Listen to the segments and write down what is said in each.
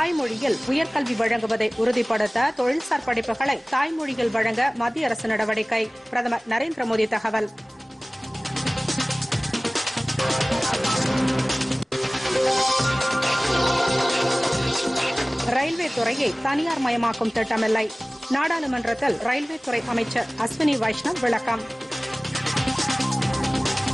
தாய்மொழியில் உயர்கல்வி வழங்குவதை உறுதிப்படுத்த தொழில்சார் படிப்புகளை தாய்மொழியில் வழங்க மத்திய அரசு நடவடிக்கை. பிரதமர் நரேந்திர மோடி தகவல். ரயில்வே துறையை தனியார் மயமாக்கும் திட்டமில்லை. நாடாளுமன்றத்தில் ரயில்வே துறை அமைச்சர் அஸ்வினி வைஷ்ணவ் விளக்கம்.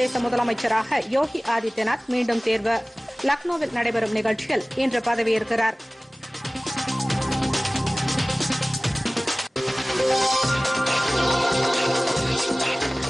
உத்தரப்பிரதேச முதலமைச்சராக யோகி ஆதித்யநாத் மீண்டும் தேர்வு. லக்னோவில் நடைபெறும் நிகழ்ச்சியில் இன்று பதவியேற்கிறார்.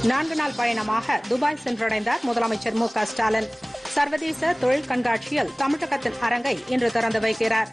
நான்கு நாள் பயணமாக துபாய் சென்றடைந்தார் முதலமைச்சர் மு க ஸ்டாலின். சர்வதேச தொழில் கண்காட்சியில் தமிழகத்தின் அரங்கை இன்று திறந்து வைக்கிறார்.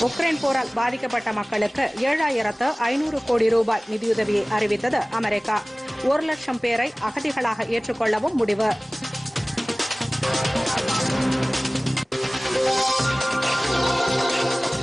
உக்ரைன் போரால் பாதிக்கப்பட்ட மக்களுக்கு ஏழாயிரத்து ஐநூறு கோடி ரூபாய் நிதியுதவியை அறிவித்தது அமெரிக்கா. ஒரு லட்சம் பேரை அகதிகளாக ஏற்றுக்கொள்ளவும் முடிவு.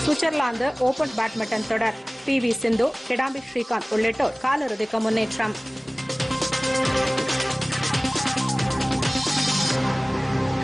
சுவிட்சர்லாந்து ஓபன் பேட்மிண்டன் தொடர். பி வி சிந்து கிடாம்பி ஸ்ரீகாந்த் உள்ளிட்டோர் காலிறுதிக்கு முன்னேற்றம்.